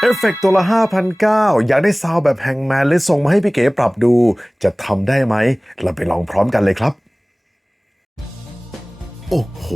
เอฟเฟกต์ตัวละ5,900อยากได้ซาวแบบแฮงแมนเลยส่งมาให้พี่เก๋ปรับดู จะทำได้ไหม เราไปลองพร้อมกันเลยครับ โอ้โห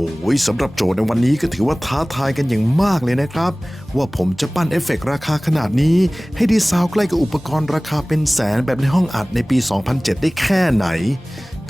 สำหรับโจทย์ในวันนี้ก็ถือว่าท้าทายกันอย่างมากเลยนะครับ ว่าผมจะปั้นเอฟเฟกต์ราคาขนาดนี้ ให้ด้ซาวใกล้กับอุปกรณ์ราคาเป็นแสนแบบในห้องอัดในปี 2007 ได้แค่ไหน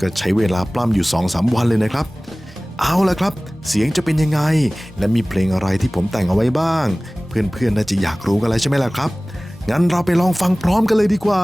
ก็ใช้เวลาปล้ำอยู่ 2-3 วันเลยนะครับ เอาละครับ เสียงจะเป็นยังไง และมีเพลงอะไรที่ผมแต่งเอาไว้บ้าง เพื่อนๆน่าจะอยากรู้กันแล้วใช่ไหมล่ะครับ งั้นเราไปลองฟังพร้อมกันเลยดีกว่า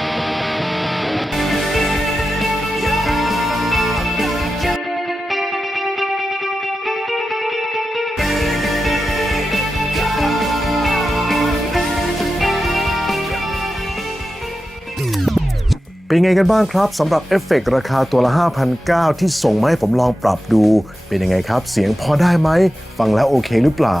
เป็นไงกันบ้างครับสำหรับเอฟเฟกต์ราคาตัวละ 5,900 ที่ส่งมาให้ผมลองปรับดู เป็นยังไงครับ เสียงพอได้ไหม ฟังแล้วโอเคหรือเปล่า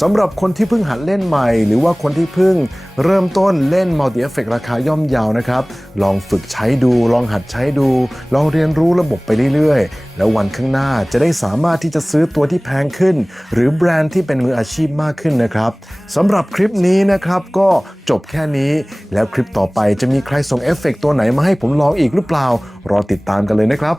สำหรับคนที่เพิ่งหัดเล่นใหม่ หรือว่าคนที่เพิ่งเริ่มต้นเล่นมัลติเอฟเฟกราคาย่อมเยาวนะครับ ลองฝึกใช้ดู ลองหัดใช้ดู ลองเรียนรู้ระบบไปเรื่อยๆ แล้ววันข้างหน้าจะได้สามารถที่จะซื้อตัวที่แพงขึ้น หรือแบรนด์ที่เป็นมืออาชีพมากขึ้นนะครับสำหรับคลิปนี้นะครับก็จบแค่นี้ แล้วคลิปต่อไปจะมีใครส่งเอฟเฟกต์ตัวไหนมาใหให้ผมลองอีกหรือเปล่า รอติดตามกันเลยนะครับ